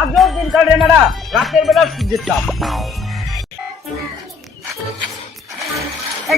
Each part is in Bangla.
আজও দিন কাটে মারা রাতের বেলা সূর্যের তাপ।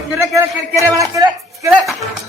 কেড়ে কেড়ে কেড়ে কেড়ে মারা কেড়ে কেড়ে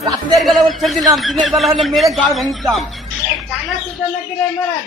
রাতের বেলা বল দিলাম দিনের বেলা হলে মেরে জানা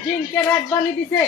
দিনকে রাত দিছে।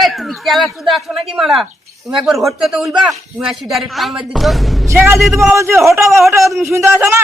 এই তুমি কেলা শুধু আছো নাকি মারা? তুমি একবার ঘটতে তো উঠবা তুমি আসি ডাইরেক্ট টাইমার দিত সেখান দিয়ে তুমি বলছি হটাবো হটাবো তুমি শুনতে পাচ্ছ না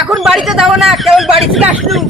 এখন বাড়িতে যাব না কেবল বাড়ি থেকে আসলু।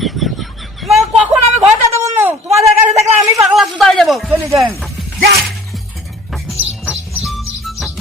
কখন আমি ঘর যেতে বলব তোমাদের কাছে দেখলে আমি পাগলা সুতা হয়ে যাব। চলে যান। যা।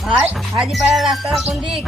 ভাই হাজি পাড়ার রাস্তাটা কোন দিক?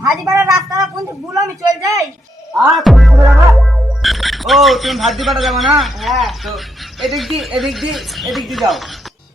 ভাজি পাড়ার রাস্তাটা কোন দিক? ভুল আমি চলে যাই। আর ও তুমি ভাত দিবাটা যাব না? হ্যাঁ। তো এদিক দি এদিক দি এদিক দি যাও।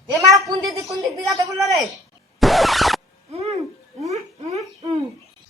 এ মারা কোন দিক দিয়ে কোন দিক দিয়ে যেতে বলল রে।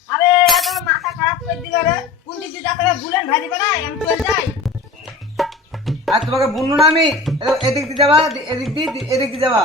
আরে এত মাথা খারাপ করে দিল রে। কোন দিক দিয়ে যেতে হবে ভুলেন ভাজি পাড়ায় আমি চলে যাই। আর তোমাকে বুনু না আমি? এদিক দি যাবা এদিক দি দি- এদিক দি যাবা।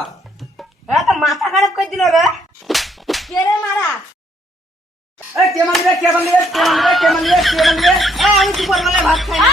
এত মাথা খারাপ করে দিল রে কে রে মারা এই মান কেমন কে কেমন দিবে কেমন দিবে কে মান দিবে কে মান দিবে এ আমি দুপুর বেলায় ভাত খাই না